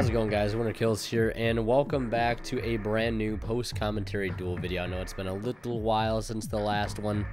How's it going guys? Winter Killz here and welcome back to a brand new post-commentary duel video. I know it's been a little while since the last one.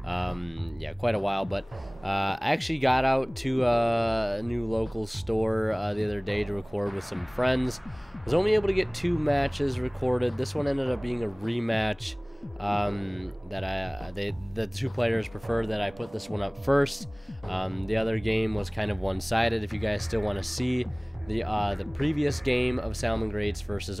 Um, yeah, quite a while, but uh, I actually got out to uh, a new local store uh, the other day to record with some friends. I was only able to get two matches recorded. This one ended up being a rematch um, that I they the two players preferred that I put this one up first. Um, the other game was kind of one-sided. If you guys still want to see the uh, the previous game of Salamangreats versus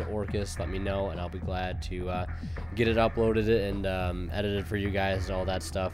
Orcus, let me know, and I'll be glad to uh, get it uploaded and um, edited for you guys and all that stuff.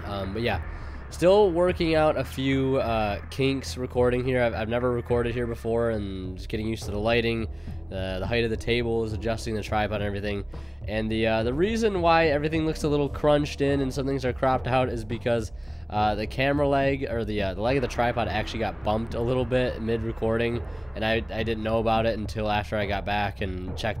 Um, but yeah, still working out a few uh, kinks recording here. I've, I've, never recorded here before, and just getting used to the lighting, the height of the tables, adjusting the tripod and everything. And the uh, the reason why everything looks a little crunched in and some things are cropped out is because uh, the camera leg or the uh, the leg of the tripod actually got bumped a little bit mid recording, and I, I didn't know about it until after I got back and checked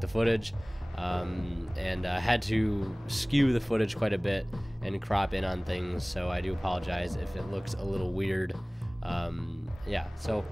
the footage, um, and uh, had to skew the footage quite a bit and crop in on things. So I do apologize if it looks a little weird. Um, yeah, so.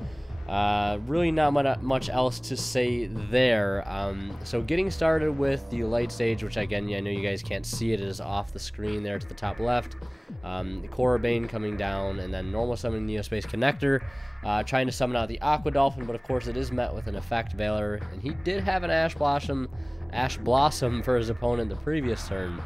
Uh, really not much else to say there. Um, so getting started with the light stage, which again, yeah, I know you guys can't see it, it is off the screen there to the top left. Um, Corobane coming down, and then normal summoning Neospace Connector, uh, trying to summon out the Aqua Dolphin, but of course it is met with an Effect Veiler, and he did have an Ash Blossom, Ash Blossom for his opponent the previous turn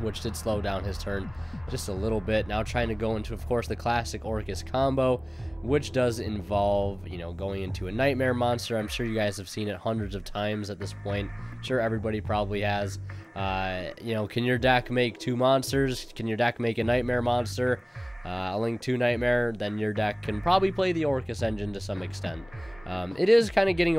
which did slow down his turn just a little bit. Now trying to go into, of course, the classic Orcus combo, which does involve, you know, going into a Knightmare monster. I'm sure you guys have seen it hundreds of times at this point. I'm sure everybody probably has. Uh, you know, can your deck make two monsters? Can your deck make a Knightmare monster? Uh, a Link 2 Knightmare, then your deck can probably play the Orcus engine to some extent. Um, it is kind of getting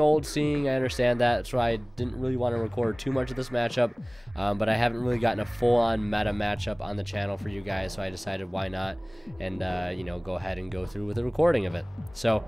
old seeing, I understand that, that's why I didn't really want to record too much of this matchup, um, but I haven't really gotten a full-on meta matchup on the channel for you guys, so I decided why not, and, uh, you know, go ahead and go through with the recording of it. So,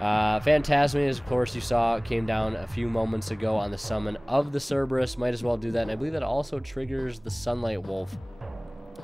uh, Phantazmay, of course, you saw, came down a few moments ago on the summon of the Cerberus, might as well do that, and I believe that also triggers the Sunlight Wolf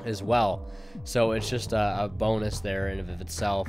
as well, so it's just a, a bonus there in of itself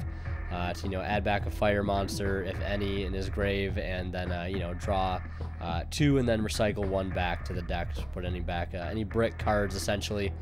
uh, to you know add back a fire monster if any in his grave and then uh, you know draw uh, two and then recycle one back to the deck to put any back uh, any brick cards essentially.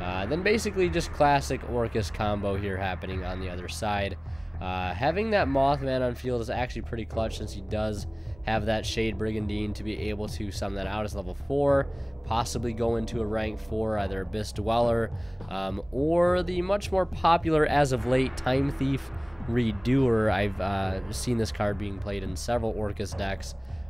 Uh, then basically just classic Orcus combo here happening on the other side. Uh, having that Mothman on field is actually pretty clutch since he does have that Shade Brigandine to be able to sum that out as level 4, possibly go into a rank 4, either Abyss Dweller, um, or the much more popular as of late Time Thief Redoer. I've uh, seen this card being played in several Orcus decks,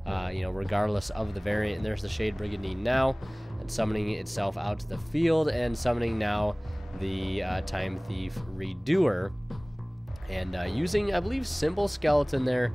uh, you know, regardless of the variant. And there's the Shade Brigandine now, and summoning itself out to the field, and summoning now the uh, Time Thief Redoer. And uh, using, I believe, Cymbal Skeleton there,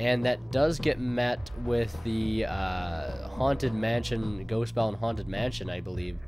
and that does get met with the uh, Haunted Mansion, Ghost Belle and Haunted Mansion, I believe.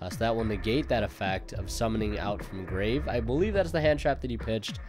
Uh, so that will negate that effect of summoning out from grave. I believe that's the hand trap that he pitched.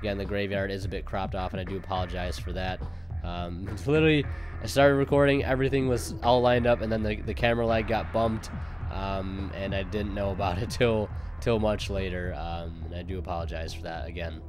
Again, the graveyard is a bit cropped off, and I do apologize for that. Um, literally, I started recording, everything was all lined up, and then the, the camera lag got bumped, um, and I didn't know about it till till much later, um, and I do apologize for that again.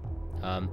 Um,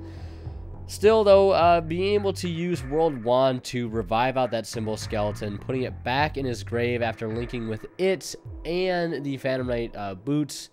still, though, uh, being able to use World Wand to revive out that cymbal skeleton, putting it back in his grave after linking with it and the Phantom Knight uh, boots,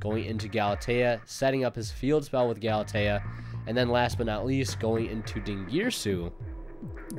going into Galatea, setting up his field spell with Galatea, and then last but not least, going into Dingirsu.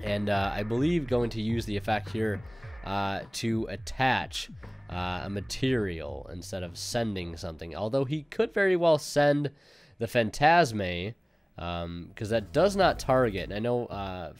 And uh, I believe going to use the effect here uh, to attach uh, a material instead of sending something. Although he could very well send the Phantazmay, because um, that does not target. And I know uh,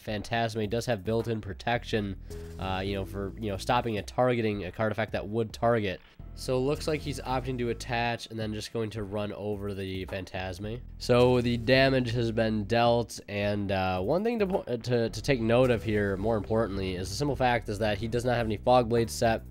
does have built-in protection, uh, you know, for you know stopping a targeting a card effect that would target. So it looks like he's opting to attach and then just going to run over the Phantazmay. So the damage has been dealt, and uh, one thing to, to, to take note of here, more importantly, is the simple fact is that he does not have any Fog Blade set,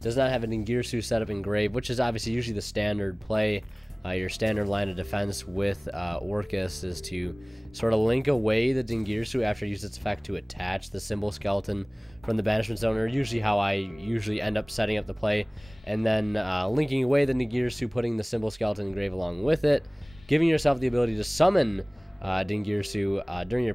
does not have an Dingirsu set up in Grave, which is obviously usually the standard play. Uh, your standard line of defense with uh, Orcus is to sort of link away the Dingirsu after it uses its effect to attach the cymbal skeleton from the banishment zone, or usually how I usually end up setting up the play, and then uh, linking away the Dingirsu, putting the cymbal skeleton grave along with it, giving yourself the ability to summon uh, Dingirsu uh, during your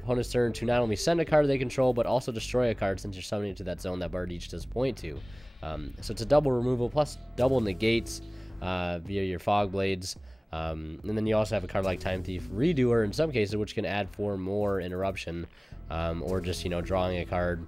opponent's turn to not only send a card they control, but also destroy a card since you're summoning it to that zone that Bardiche does point to. Um, so it's a double removal plus double negates uh, via your Fog Blades. Um, and then you also have a card like Time Thief Redoer in some cases, which can add four more interruption, um, or just, you know, drawing a card,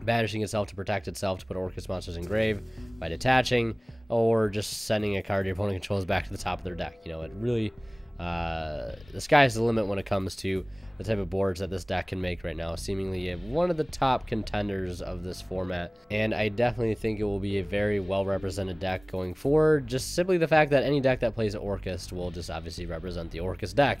banishing itself to protect itself to put Orcust monsters in grave by detaching, or just sending a card your opponent controls back to the top of their deck. You know, it really, uh, the sky's the limit when it comes to the type of boards that this deck can make right now. Seemingly one of the top contenders of this format. And I definitely think it will be a very well represented deck going forward. Just simply the fact that any deck that plays Orcust will just obviously represent the Orcust deck.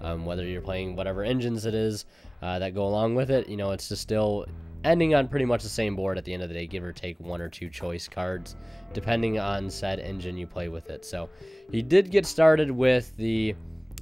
Um, whether you're playing whatever engines it is uh, that go along with it, you know, it's just still ending on pretty much the same board at the end of the day, give or take one or two choice cards, depending on said engine you play with it. So he did get started with the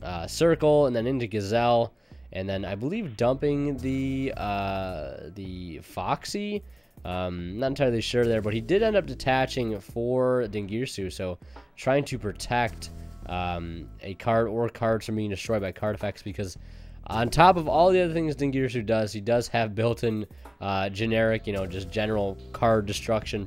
uh, Circle and then into Gazelle and then I believe dumping the uh, the Foxy. Um, not entirely sure there, but he did end up detaching for Dingirsu, so trying to protect um, a card or cards from being destroyed by card effects because on top of all the other things Dingirsu does, he does have built-in uh, generic, you know, just general card destruction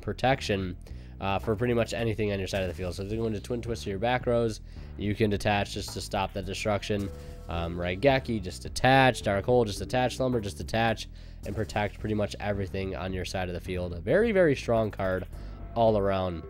protection uh, for pretty much anything on your side of the field. So if you're going to Twin Twist to your back rows, you can detach just to stop that destruction. Um, Raigeki, just attach. Dark Hole, just attach. Slumber, just attach. And protect pretty much everything on your side of the field. A very, very strong card all around.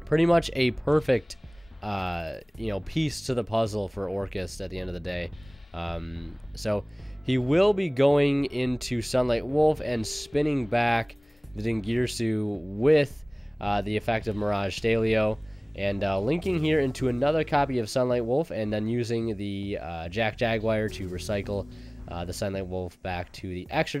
Pretty much a perfect, uh, you know, piece to the puzzle for Orcust at the end of the day. Um, so he will be going into Sunlight Wolf and spinning back the Dingirsu with uh, the effect of Mirage Stallio and uh, linking here into another copy of Sunlight Wolf and then using the uh, Jack Jaguar to recycle uh, the Sunlight Wolf back to the extra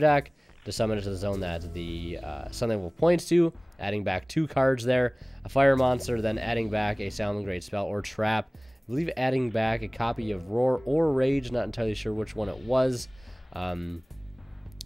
deck to summon it to the zone that the uh, Sunlight Wolf points to, adding back two cards there, a Fire Monster, then adding back a Salamangreat Spell or Trap. I believe adding back a copy of Roar or Rage, not entirely sure which one it was. Um,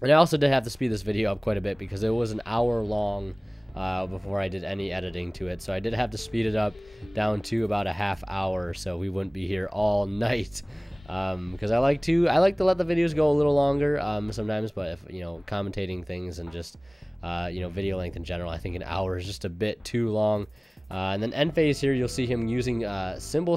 and I also did have to speed this video up quite a bit because it was an hour long uh, before I did any editing to it. So I did have to speed it up down to about a half hour so we wouldn't be here all night. Because um, I like to I like to let the videos go a little longer um, sometimes, but if you know commentating things and just uh, you know video length in general, I think an hour is just a bit too long. Uh, and then end phase here, you'll see him using uh, Cymbal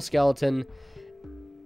Skeleton,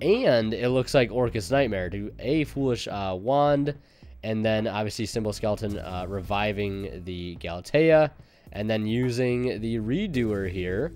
and it looks like Orcus Knightmare to a Foolish uh, Wand, and then obviously Cymbal Skeleton uh, reviving the Galatea, and then using the redoer here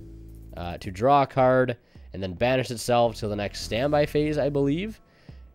uh, to draw a card and then banish itself to the next standby phase, I believe.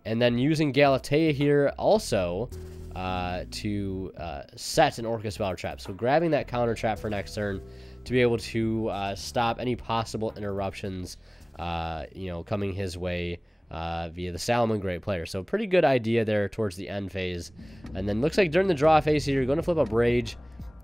And then using Galatea here also uh, to uh, set an Orcust Battle Trap. So grabbing that counter trap for next turn to be able to uh, stop any possible interruptions, uh, you know, coming his way uh, via the Salamangreat player. So pretty good idea there towards the end phase. And then looks like during the draw phase here, you're going to flip up Rage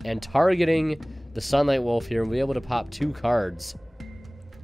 and targeting the Sunlight Wolf here and be able to pop two cards.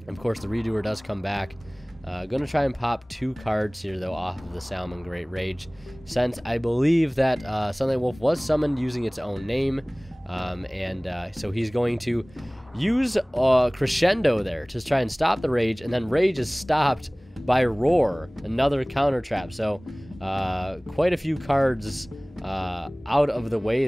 Of course, the Redoer does come back. Uh, going to try and pop two cards here, though, off of the Salamangreat Rage, since I believe that uh, Sunlight Wolf was summoned using its own name, um, and uh, so he's going to use uh, Crescendo there to try and stop the Rage, and then Rage is stopped by Roar, another counter trap. So uh, quite a few cards uh, out of the way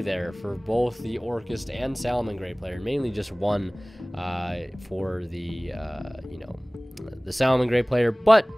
there for both the Orcust and Salamangreat player. Mainly just one uh, for the, uh, you know, the Salamangreat player, but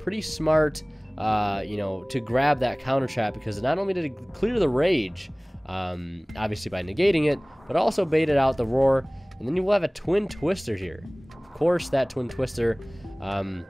pretty smart, uh, you know, to grab that counter trap because not only did it clear the rage, um, obviously by negating it, but also baited out the roar, and then you will have a twin twister here. Of course, that twin twister um,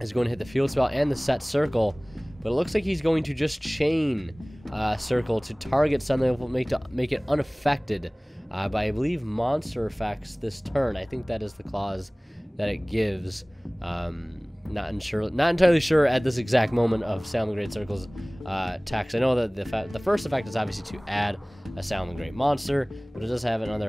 is going to hit the field spell and the set circle, but it looks like he's going to just chain uh, circle to target something will make, to, make it unaffected uh, by, I believe, monster effects this turn. I think that is the clause that it gives. Um, not unsure, not entirely sure at this exact moment of Salamangreat Circle's uh, text. I know that the, the first effect is obviously to add a Salamangreat monster, but it does have another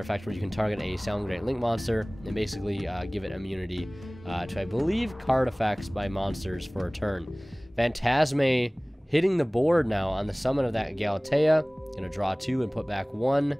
effect where you can target a Salamangreat Link monster and basically uh, give it immunity uh, to, I believe, card effects by monsters for a turn. Phantazmay hitting the board now on the summon of that Galatea. Gonna draw two and put back one.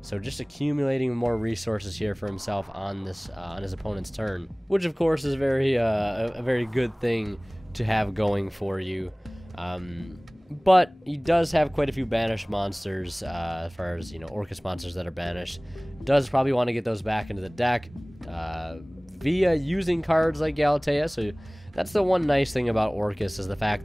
So just accumulating more resources here for himself on this uh, on his opponent's turn, which of course is very uh, a very good thing to have going for you. Um, but he does have quite a few banished monsters, uh, as far as, you know, Orcust monsters that are banished. Does probably want to get those back into the deck uh, via using cards like Galatea. So that's the one nice thing about Orcust is the fact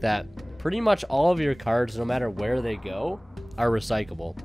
that pretty much all of your cards, no matter where they go, are recyclable.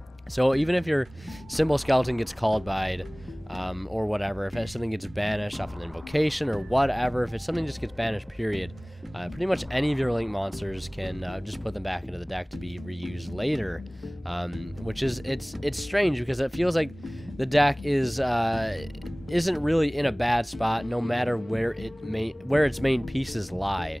So even if your cymbal skeleton gets called by um, or whatever, if something gets banished off an invocation or whatever, if it's something just gets banished, period, uh, pretty much any of your link monsters can uh, just put them back into the deck to be reused later, um, which is it's it's strange because it feels like the deck is uh, isn't really in a bad spot no matter where it may where its main pieces lie.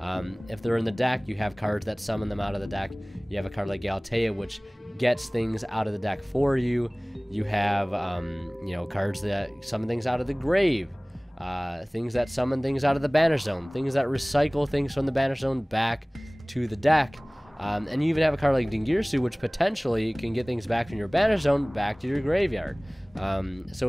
Um, if they're in the deck, you have cards that summon them out of the deck. You have a card like Galatea, which gets things out of the deck for you. You have, um, you know, cards that summon things out of the grave. Uh, things that summon things out of the banner zone. Things that recycle things from the banner zone back to the deck. Um, and you even have a card like Dingirsu, which potentially can get things back from your banner zone back to your graveyard. Um, so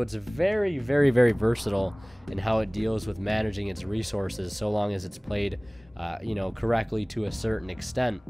it's very, very, very versatile in how it deals with managing its resources, so long as it's played, uh, you know, correctly to a certain extent.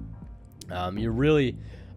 Um, you're really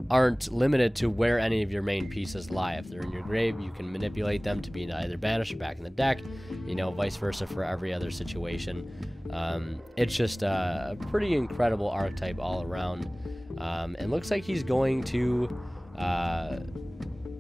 aren't limited to where any of your main pieces lie. If they're in your grave, you can manipulate them to be either banished or back in the deck, you know, vice versa for every other situation. Um, it's just a, pretty incredible archetype all around. Um, and looks like he's going to uh,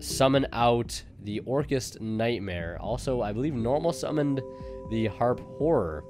summon out the Orcust Knightmare. Also, I believe normal summoned the Harp Horror.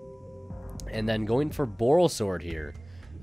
And then going for Borrelsword here.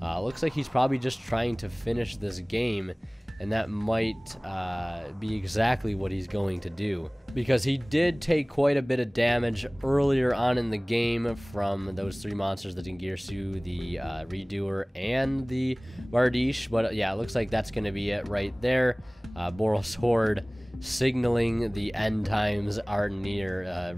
Uh, looks like he's probably just trying to finish this game, and that might uh, be exactly what he's going to do. Because he did take quite a bit of damage earlier on in the game from those three monsters, the Dingirsu, the uh, Redoer, and the Bardiche. But yeah, it looks like that's going to be it right there. Uh, Borrelsword signaling the end times are near, uh,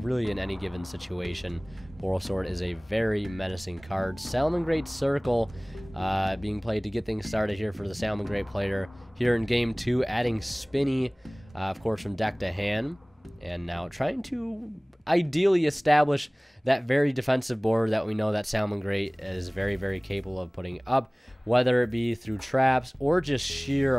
really in any given situation. Borrelsword is a very menacing card. Salamangreat Circle uh, being played to get things started here for the Salamangreat player. Here in game two, adding Spinny, uh, of course, from deck to hand. And now trying to ideally establish that very defensive board that we know that Salamangreat is very, very capable of putting up, whether it be through traps or just sheer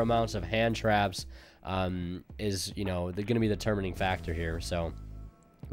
amounts of hand traps um, is, you know, going to be the determining factor here. So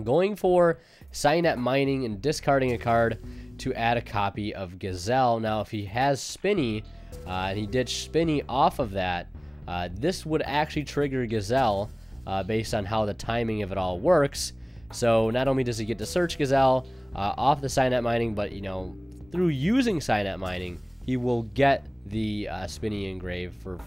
going for Cynet Mining and discarding a card to add a copy of Gazelle. Now, if he has Spinny, uh, and he ditched Spinny off of that, uh, this would actually trigger Gazelle uh, based on how the timing of it all works. So not only does he get to search Gazelle uh, off the Cynet Mining, but, you know, through using Cynet Mining, he will get the uh, Spinny Engrave for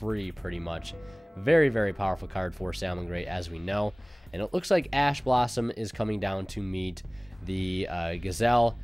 free, pretty much. Very, very powerful card for Salamangreat, as we know. And it looks like Ash Blossom is coming down to meet the uh, Gazelle.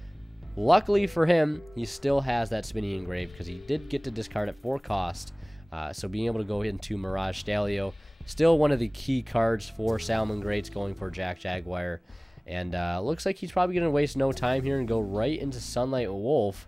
Luckily for him, he still has that Spinny Engrave because he did get to discard at 4 cost. Uh, so being able to go into Mirage Stallio, still one of the key cards for Salmon Greats going for Jack Jaguar. And uh, looks like he's probably going to waste no time here and go right into Sunlight Wolf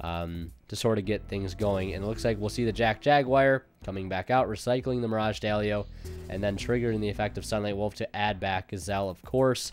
um, to sort of get things going. And it looks like we'll see the Jack Jaguar coming back out, recycling the Mirage Stallio, and then triggering the effect of Sunlight Wolf to add back Gazelle, of course.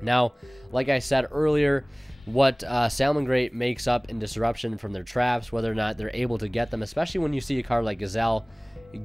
Now, like I said earlier, what uh, Salamangreat makes up in disruption from their traps, whether or not they're able to get them, especially when you see a card like Gazelle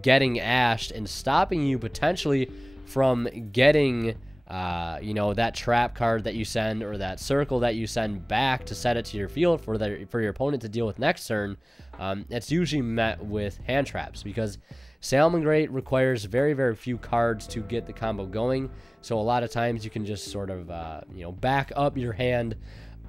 getting ashed and stopping you potentially from getting, uh, you know, that trap card that you send or that circle that you send back to set it to your field for the, for your opponent to deal with next turn. Um, it's usually met with hand traps because Salamangreat requires very, very few cards to get the combo going. So a lot of times you can just sort of, uh, you know, back up your hand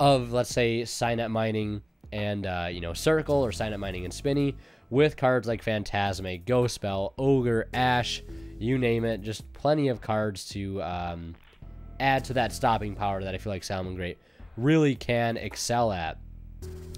of, let's say, Cynet Mining and, uh, you know, Circle or Cynet Mining and Spinny with cards like Phantazmay, Ghost Belle, Ogre, Ash, you name it. Just plenty of cards to um, add to that stopping power that I feel like Salamangreat really can excel at.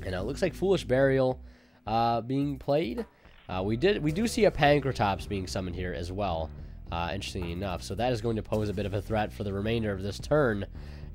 And it looks like Foolish Burial uh, being played. Uh, we did we do see a Pankratops being summoned here as well, uh, interestingly enough. So that is going to pose a bit of a threat for the remainder of this turn.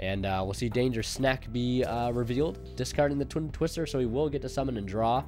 And uh, we'll see Danger Snack be uh, revealed, discarding the Twin Twister, so he will get to summon and draw.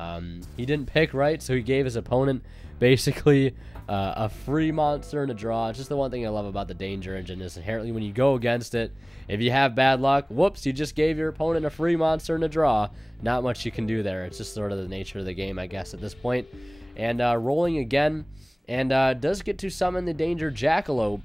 Um, he didn't pick right, so he gave his opponent basically uh, a free monster in a draw. It's just the one thing I love about the Danger Engine is inherently when you go against it, if you have bad luck, whoops, you just gave your opponent a free monster in a draw. Not much you can do there. It's just sort of the nature of the game, I guess, at this point. And uh, rolling again, and uh, does get to summon the Danger Jackalope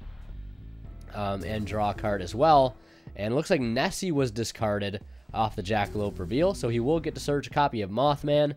um, and draw a card as well. And looks like Nessie was discarded off the Jackalope reveal, so he will get to search a copy of Mothman.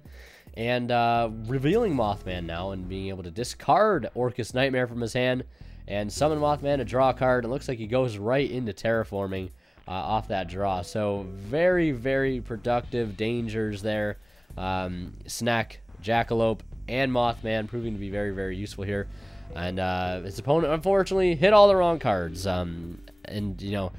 And uh, revealing Mothman now and being able to discard Orcust Knightmare from his hand and summon Mothman to draw a card. It looks like he goes right into terraforming uh, off that draw. So very, very productive dangers there. Um, Snack, Jackalope, and Mothman proving to be very, very useful here. And uh, his opponent, unfortunately, hit all the wrong cards. Um, and, you know,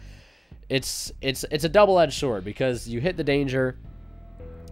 it's it's it's a double-edged sword because you hit the danger,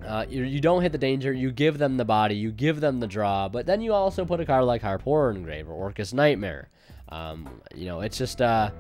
uh, you, you don't hit the danger, you give them the body, you give them the draw, but then you also put a card like Harp Horror-Engrave or Orcust Knightmare. Um, you know, it's just uh,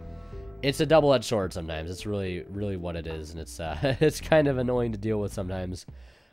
it's a double-edged sword sometimes. It's really really what it is, and it's uh, it's kind of annoying to deal with sometimes.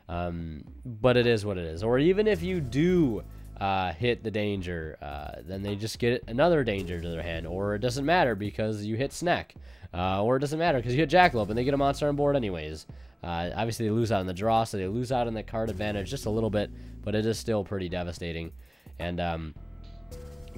Um, but it is what it is. Or even if you do uh, hit the danger, uh, then they just get another danger to their hand, or it doesn't matter because you hit Snack. Uh, or it doesn't matter because you hit Jackalope and they get a monster on board anyways. Uh, obviously, they lose out on the draw, so they lose out on the card advantage just a little bit, but it is still pretty devastating. And um,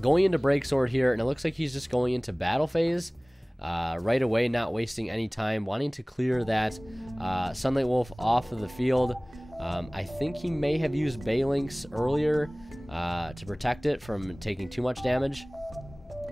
going into Break Sword here, and it looks like he's just going into battle phase. Uh, right away, not wasting any time, wanting to clear that uh, Sunlight Wolf off of the field. Um, I think he may have used Balelynx earlier uh, to protect it from taking too much damage.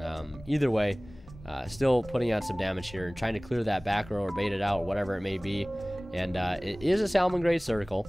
Um, either way, uh, still putting on some damage here and trying to clear that back row or bait it out, whatever it may be. And uh, it is a Salamangreat Circle,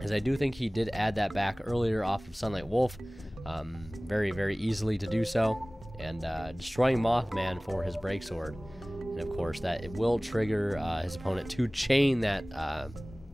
as I do think he did add that back earlier off of Sunlight Wolf. Um, very, very easily to do so. And uh, destroying Mothman for his Break Sword. And of course, that it will trigger uh, his opponent to chain that, uh,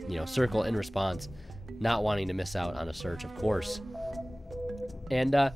you know, circle in response, not wanting to miss out on a search, of course. And uh,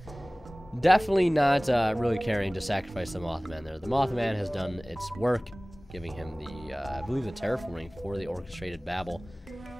Definitely not uh, really caring to sacrifice the Mothman there. The Mothman has done its work, giving him the, uh, I believe, the terraforming for the Orcustrated Babel,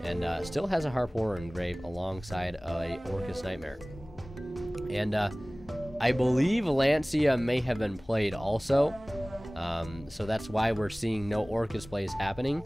and uh, still has a Harp Horror-Engrave alongside a Orcus Knightmare. And uh, I believe Lancea may have been played also, um, so that's why we're seeing no Orcus plays happening.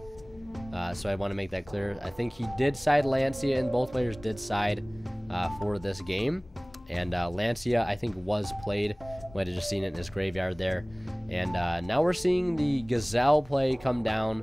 Uh, so I want to make that clear. I think he did side Lancea, and both players did side uh, for this game. And uh, Lancea, I think, was played. Might have just seen it in his graveyard there. And uh, now we're seeing the Gazelle play come down.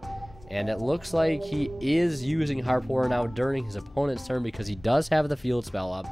And it looks like he is using Harp Horror now during his opponent's turn because he does have the field spell up.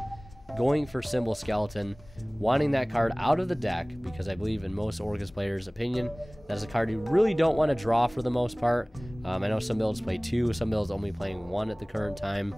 Going for Cymbal Skeleton, wanting that card out of the deck because I believe in most Orcust players' opinion, that is a card you really don't want to draw for the most part. Um, I know some builds play two, some builds only playing one at the current time.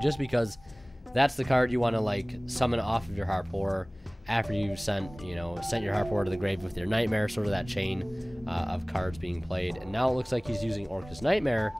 Just because that's the card you want to like summon off of your harp horror after you've sent you know sent your harp horror to the grave with your nightmare sort of that chain uh, of cards being played. And now it looks like he's using Orcust Knightmare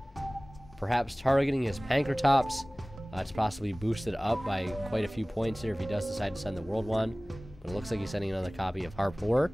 perhaps targeting his Pankratops uh, it's possibly boosted up by quite a few points here if he does decide to send the World Wand. But it looks like he's sending another copy of Harp Horror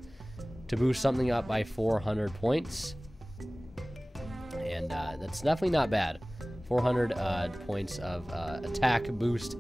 to boost something up by 400 points. And uh, that's definitely not bad 400 uh, points of uh, attack boost.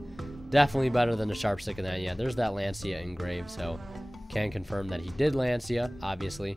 Definitely better than a sharp stick in that. Yeah, there's that Lancea engraved, so can confirm that he did Lancea, obviously.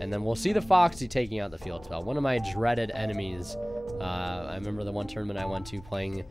And then we'll see the Foxy taking out the field spell. One of my dreaded enemies. Uh, I remember the one tournament I went to playing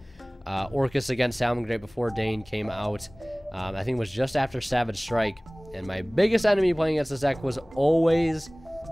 uh, Orcust against Salamangreat before Dane came out. Um, I think it was just after Savage Strike. And my biggest enemy playing against this deck was always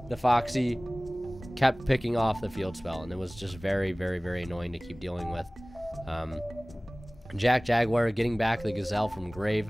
the Foxy kept picking off the field spell, and it was just very, very, very annoying to keep dealing with. Um, Jack Jaguar getting back the Gazelle from Grave,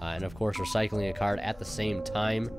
uh, and of course recycling a card at the same time.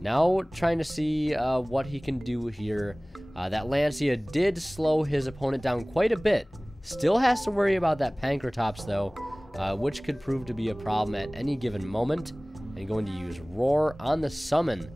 Now trying to see uh, what he can do here. Uh, that Lancea did slow his opponent down quite a bit. Still has to worry about that Pankratops though, uh, which could prove to be a problem at any given moment. And going to use Roar on the summon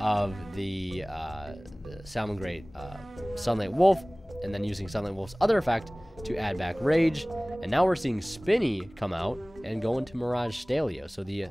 of the, uh, the Salamangreat uh, Sunlight Wolf, and then using Sunlight Wolf's other effect to add back Rage. And now we're seeing Spinny come out and go into Mirage Stallio. So the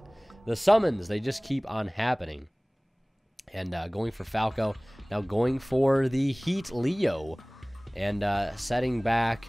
the summons, they just keep on happening. And uh, going for Falco. Now going for the Heat Leo. And uh, setting back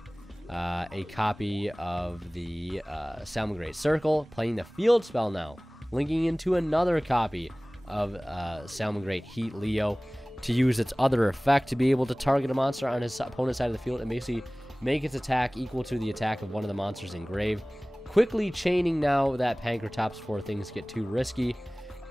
uh, a copy of the uh, Salamangreat Circle, playing the field spell now, linking into another copy of uh, Salamangreat Heat Leo to use its other effect to be able to target a monster on his opponent's side of the field and basically make its attack equal to the attack of one of the monsters in grave. Quickly chaining now that Pankratops before things get too risky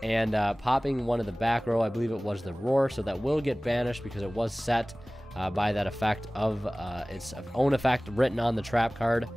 and uh, popping one of the back row. I believe it was the Roar, so that will get banished because it was set uh, by that effect of uh, its own effect written on the trap card.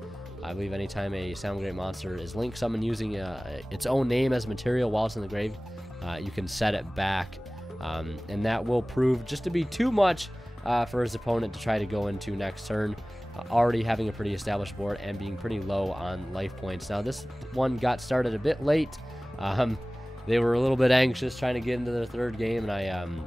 I believe anytime a Salamangreat monster is link summoned using uh, its own name as material while it's in the grave, uh, you can set it back. Um, and that will prove just to be too much uh, for his opponent to try to go into next turn. Uh, already having a pretty established board and being pretty low on life points. Now, this one got started a bit late. Um, they were a little bit anxious trying to get into their third game, and I um,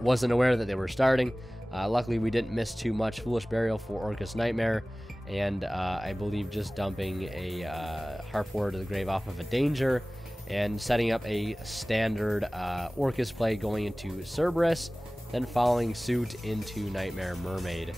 wasn't aware that they were starting. Uh, luckily, we didn't miss too much. Foolish Burial for Orcust Knightmare, and uh, I believe just dumping a uh, Harp to the grave off of a Danger, and setting up a standard uh, Orcust play going into Cerberus, then following suit into Knightmare Mermaid.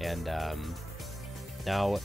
And um, now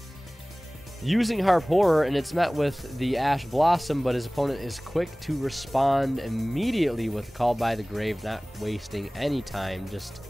using Harp Horror, and it's met with the Ash Blossom, but his opponent is quick to respond immediately with Call by the Grave, not wasting any time, just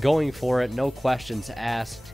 going for it, no questions asked.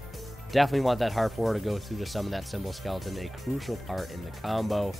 Definitely want that Harp Horror to go through to summon that Cymbal Skeleton, a crucial part in the combo.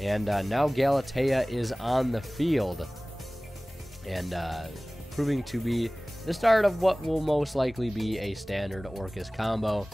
And uh, now Galatea is on the field, and uh, proving to be the start of what will most likely be a standard Orcus combo.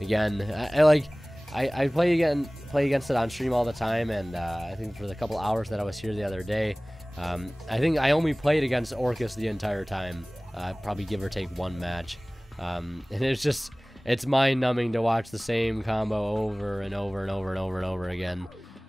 Again, I, I like I, I play again play against it on stream all the time, and uh, I think for the couple hours that I was here the other day, um, I think I only played against Orcus the entire time. Uh, probably give or take one match, um, and it's just it's mind numbing to watch the same combo over and over and over and over and over again.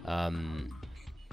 Um,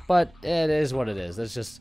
but it is what it is. That's just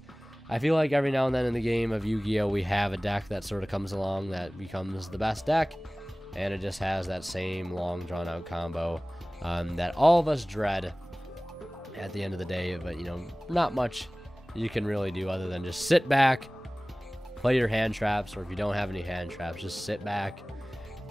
I feel like every now and then in the game of Yu-Gi-Oh we have a deck that sort of comes along that becomes the best deck, and it just has that same long drawn out combo um, that all of us dread at the end of the day. But, you know, not much you can really do other than just sit back, play your hand traps, or if you don't have any hand traps, just sit back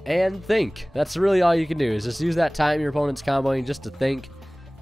and think. That's really all you can do is just use that time your opponent's comboing just to think,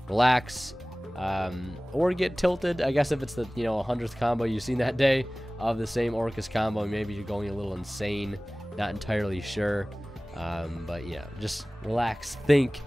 relax, um, or get tilted. I guess if it's the, you know, 100th combo you've seen that day of the same Orcust combo, maybe you're going a little insane, not entirely sure. Um, but yeah, just relax, think,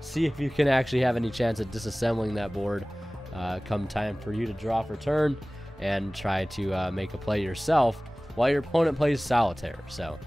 see if you can actually have any chance at disassembling that board uh, come time for you to draw for turn and try to uh, make a play yourself while your opponent plays solitaire. So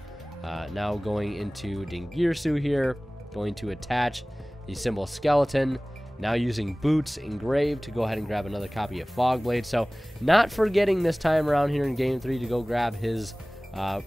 uh, now going into Dingirsu here, going to attach the cymbal skeleton. Now using Boots Engraved to go ahead and grab another copy of Fogblade. So not forgetting this time around here in Game 3 to go grab his uh,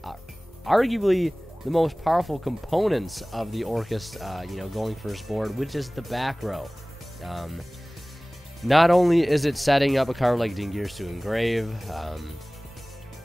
arguably the most powerful components of the Orcus, uh, you know, going first board, which is the back row. Um, not only is it setting up a card like Dingirsu Engrave, um,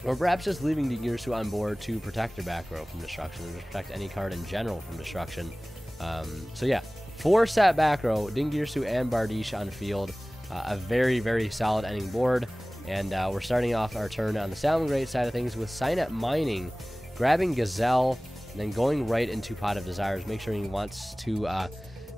or perhaps just leaving Dingirsu on board to protect your back row from destruction, or just protect any card in general from destruction. Um, so yeah, four set back row, Dingirsu and Bardiche on field. Uh, a very, very solid ending board. And uh, we're starting off our turn on the Salamangreat side of things with Cynet Mining grabbing Gazelle, and then going right into Pot of Desires. Make sure he wants to uh,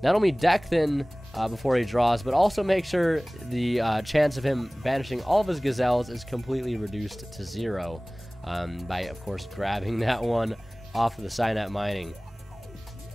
not only deck thin uh, before he draws, but also make sure the uh, chance of him banishing all of his Gazelles is completely reduced to zero um, by, of course, grabbing that one off of the Cynet Mining.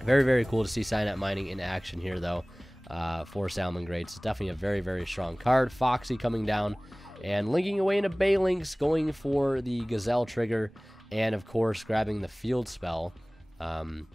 Very, very cool to see Cynet Mining in action here, though, uh, for Salamangreats. It's definitely a very, very strong card. Foxy coming down and linking away into Balelynx, going for the Gazelle trigger and of course grabbing the field spell. Um,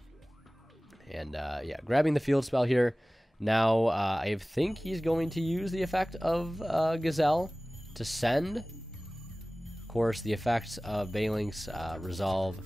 and uh, yeah, grabbing the field spell here. Now uh, I think he's going to use the effect of uh, Gazelle to send. Of course, the effects of Balelynx uh, resolve.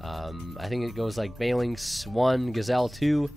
Um, I think it goes like Balelynx 1, Gazelle 2,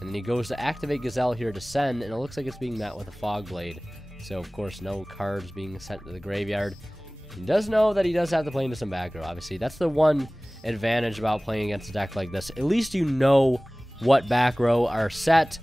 and then he goes to activate Gazelle here to send, and it looks like it's being met with a Fog Blade. So, of course, no cards being sent to the graveyard. He does know that he does have to play into some back row, obviously. That's the one advantage about playing against a deck like this. At least you know what back row are set.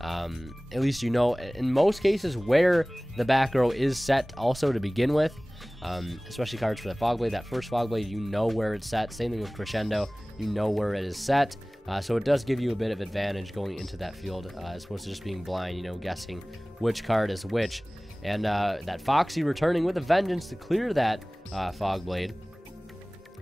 Um, at least you know, in most cases, where the back row is set also to begin with. Um, especially cards for the Fog Blade. That first Fog Blade, you know where it's set. Same thing with Crescendo. You know where it is set. Uh, so it does give you a bit of advantage going into that field uh, as opposed to just being blind, you know, guessing which card is which. And uh, that Foxy returning with a vengeance to clear that uh, Fog Blade.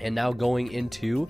And now going into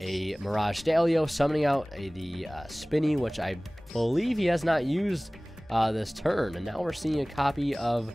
a Mirage Stallio, summoning out a, the uh, Spinny, which I believe he has not used uh, this turn. And now we're seeing a copy of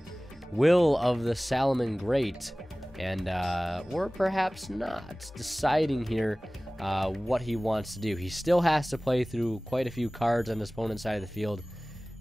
Will of the Salamangreat, And, uh, or perhaps not, deciding here uh, what he wants to do. He still has to play through quite a few cards on his opponent's side of the field.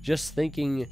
Just thinking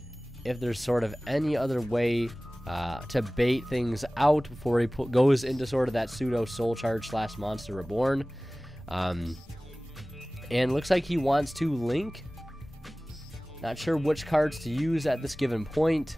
if there's sort of any other way uh, to bait things out before he goes into sort of that pseudo soul charge slash monster reborn. Um, and looks like he wants to link. Not sure which cards to use at this given point.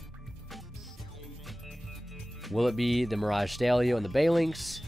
Will it be the Mirage Stallio and the Balelynx?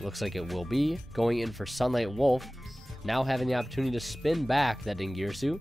Looks like it will be. Going in for Sunlight Wolf. Now having the opportunity to spin back that Dingirsu.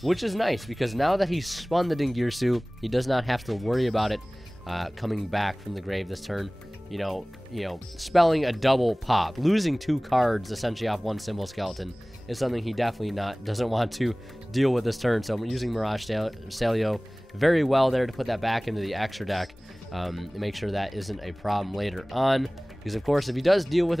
Which is nice, because now that he's spun the Dingirsu, he does not have to worry about it uh, coming back from the grave this turn. You know, you know, spelling a double pop. Losing two cards essentially off one cymbal skeleton is something he definitely not doesn't want to deal with this turn. So I'm using Mirage Stallio very well there to put that back into the extra deck um, make sure that isn't a problem later on. Because, of course, if he does deal with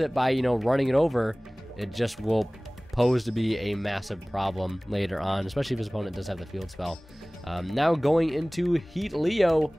it by, you know, running it over, it just will pose to be a massive problem later on, especially if his opponent does have the field spell. Um, now going into Heat Leo,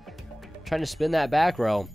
trying to spin that back row.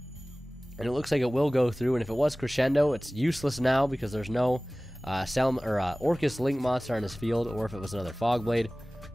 And it looks like it will go through. And if it was Crescendo, it's useless now because there's no uh, or uh, Orcust Link monster on his field, or if it was another Fog Blade.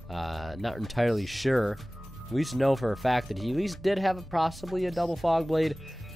Uh, not entirely sure. We least know for a fact that he at least did have a, possibly a double Fog Blade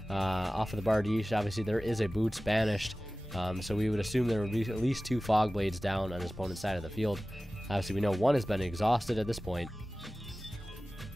uh, off of the Bardiche. Obviously, there is a Boots banished, um, so we would assume there would be at least two Fog Blades down on his opponent's side of the field. Obviously, we know one has been exhausted at this point.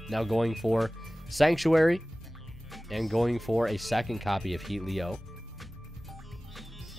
Now going for Sanctuary and going for a second copy of Heat Leo.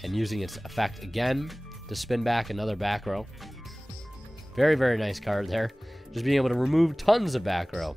And using its effect again to spin back another back row. Very, very nice card there. Just being able to remove tons of back row.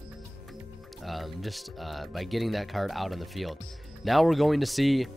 Um, just uh, by getting that card out on the field. Now we're going to see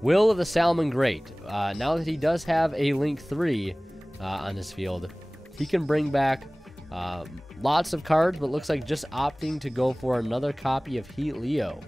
Will of the Salamangreat. Uh, now that he does have a Link 3 uh, on his field, he can bring back uh, lots of cards, but looks like just opting to go for another copy of Heat Leo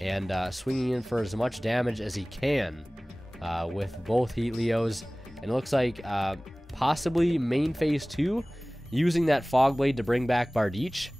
and uh, swinging in for as much damage as he can uh, with both Heat Leos. And it looks like uh, possibly main phase 2 using that Fog Blade to bring back Bardiche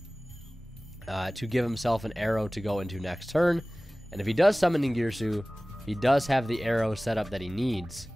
uh, to give himself an arrow to go into next turn. And if he does summon Ningirsu, he does have the arrow set up that he needs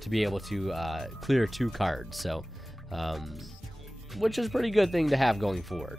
to be able to uh, clear two cards. So, um, which is a pretty good thing to have going forward.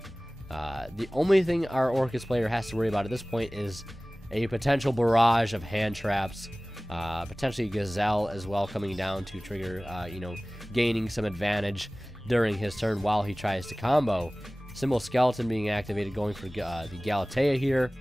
Uh, the only thing our Orcus player has to worry about at this point is a potential barrage of hand traps, uh, potentially Gazelle as well coming down to trigger, uh, you know, gaining some advantage during his turn while he tries to combo. Cymbal Skeleton being activated, going for uh, the Galatea here.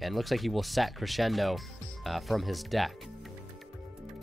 And looks like he will set Crescendo uh, from his deck.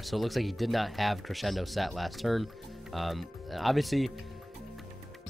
So it looks like he did not have Crescendo set last turn. Um, obviously,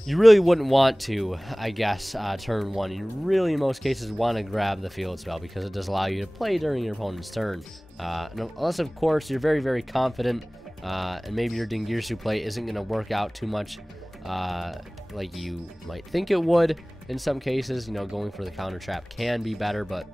you really wouldn't want to, I guess, uh, turn one. You really, in most cases, want to grab the field spell because it does allow you to play during your opponent's turn. Uh, unless, of course, you're very, very confident uh, and maybe your Dingirsu play isn't going to work out too much uh, like you might think it would in some cases. You know, going for the counter trap can be better, but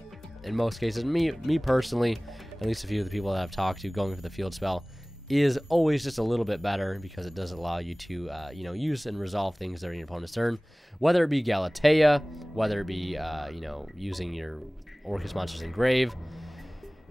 in most cases, me, me personally, at least a few of the people that I've talked to, going for the field spell is always just a little bit better because it does allow you to, uh, you know, use and resolve things during your opponent's turn, whether it be Galatea, whether it be, uh, you know, using your Orcust Monsters Engrave,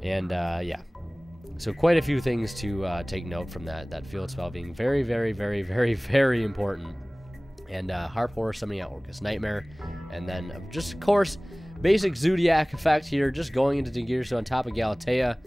and uh, yeah, so quite a few things to uh, take note from that that field spell being very, very, very, very, very important. And uh, Harp Horror summoning out Orcust Knightmare, and then just of course basic Zodiac effect here, just going into Dingirsu on top of Galatea.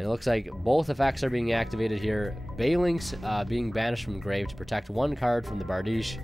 And it looks like both effects are being activated here. Balelynx uh, being banished from grave to protect one card from the Bardiche.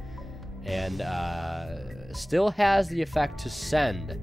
And uh, still has the effect to send.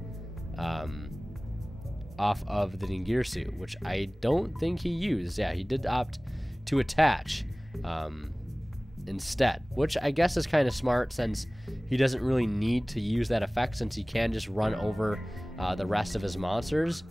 Um, off of the Ningirsu, which I don't think he used. Yeah, he did opt to attach um, instead, which I guess is kind of smart since he doesn't really need to use that effect since he can just run over uh, the rest of his monsters.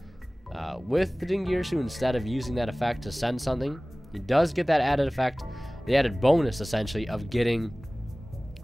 Uh, with the Dingirsu, instead of using that effect to send something, he does get that added effect the added bonus, essentially, of getting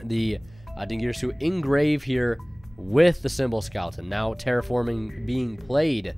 the uh, Dingirsu engrave here with the cymbal skeleton. Now terraforming being played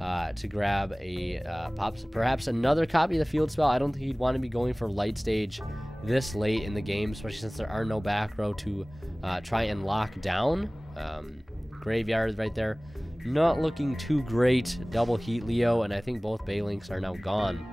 uh, to grab a uh, pops, perhaps another copy of the field spell. I don't think he'd want to be going for light stage this late in the game, especially since there are no back row to uh, try and lock down. Um, graveyard right there. Not looking too great. Double heat Leo, and I think both Balelynx are now gone.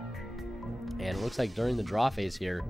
And it looks like during the draw phase here,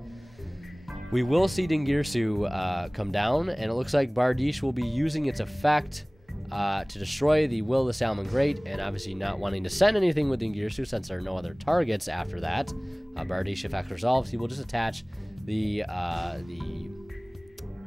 we will see Dingirsu uh, come down, and it looks like Bardiche will be using its effect uh, to destroy the Will of the Salamangreat, and obviously not wanting to send anything with Dingirsu since there are no other targets after that. Uh, Bardiche effect resolves. He will just attach the uh, the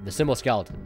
the cymbal skeleton,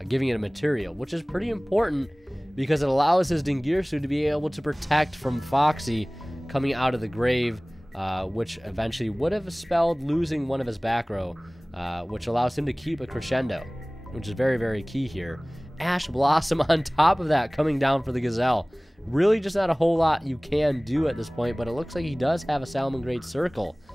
uh, giving it a material, which is pretty important because it allows his Dingirsu to be able to protect from Foxy coming out of the grave, uh, which eventually would have spelled losing one of his back row, uh, which allows him to keep a crescendo, which is very, very key here. Ash Blossom on top of that coming down for the Gazelle. Really just not a whole lot you can do at this point, but it looks like he does have a Salamangreat Circle.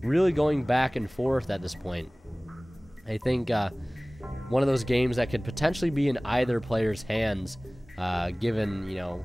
Really going back and forth at this point. I think uh, one of those games that could potentially be in either player's hands, uh, given, you know,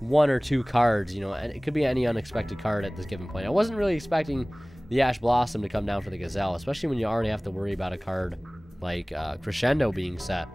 one or two cards, you know, and it could be any unexpected card at this given point. I wasn't really expecting the Ash Blossom to come down for the Gazelle, especially when you already have to worry about a card like uh, Crescendo being set,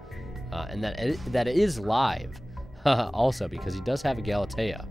uh, and that it, that it is live, also because he does have a Galatea,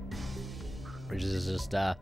which is just uh,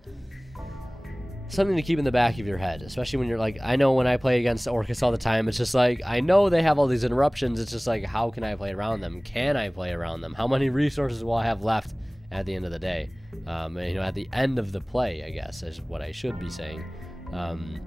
something to keep in the back of your head, especially when you're like, I know when I play against Orcust all the time, it's just like, I know they have all these interruptions. It's just like, how can I play around them? Can I play around them? How many resources will I have left at the end of the day? Um, you know, at the end of the play, I guess, is what I should be saying. Um,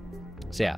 so yeah,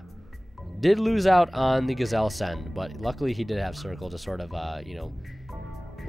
did lose out on the Gazelle Send, but luckily he did have Circle to sort of, uh, you know,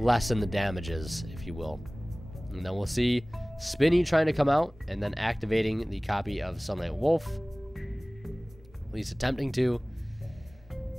lessen the damages, if you will. And then we'll see Spinny trying to come out and then activating the copy of Sunlight Wolf. At least attempting to.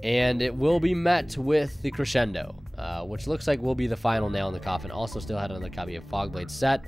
And it will be met with the Crescendo, uh, which looks like will be the final nail in the coffin. Also still had another copy of Fogblade set.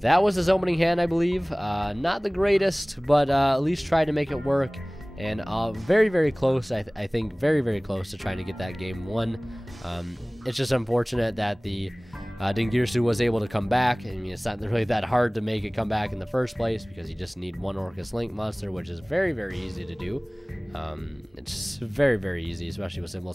That was his opening hand, I believe. Uh, not the greatest, but uh, at least tried to make it work. And uh, very, very close, I, th I, think, very, very close to trying to get that game won. Um, it's just unfortunate that the uh, Dingirsu was able to come back. I mean, it's not really that hard to make it come back in the first place because you just need one Orcust Link monster, which is very, very easy to do. Um, it's very, very easy, especially with Cymbal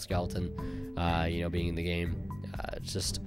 Skeleton, uh, you know, being in the game. Uh, it's just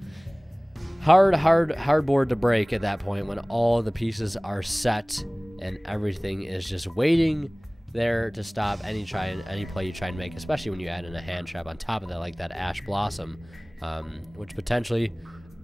hard, hard, hard board to break at that point when all the pieces are set and everything is just waiting there to stop any try any play you try and make, especially when you add in a hand trap on top of that, like that Ash Blossom, um, which potentially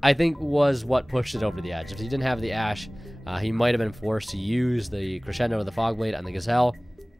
I think was what pushed it over the edge. If he didn't have the Ash, uh, he might have been forced to use the Crescendo of the Fogblade on the Gazelle,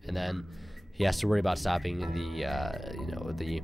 and then he has to worry about stopping the, uh, you know, the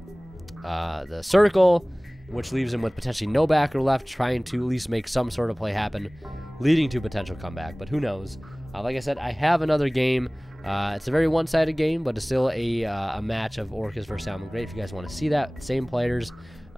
uh, the Circle, which leaves him with potentially no backer left, trying to at least make some sort of play happen, leading to potential comeback. But who knows? Uh, like I said, I have another game. Uh, it's a very one-sided game, but it's still a, uh, a match of Orcust versus Salamangreat. If you guys want to see that, same players.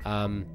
Um,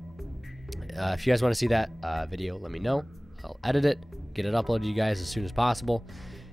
uh, if you guys want to see that uh, video, let me know. I'll edit it, get it uploaded to you guys as soon as possible.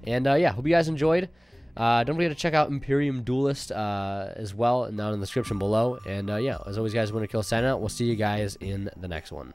And uh, yeah, hope you guys enjoyed. Uh, don't forget to check out Imperium Duelist uh, as well, down in the description below. And uh, yeah, as always, guys, Winter Killz sign out. We'll see you guys in the next one.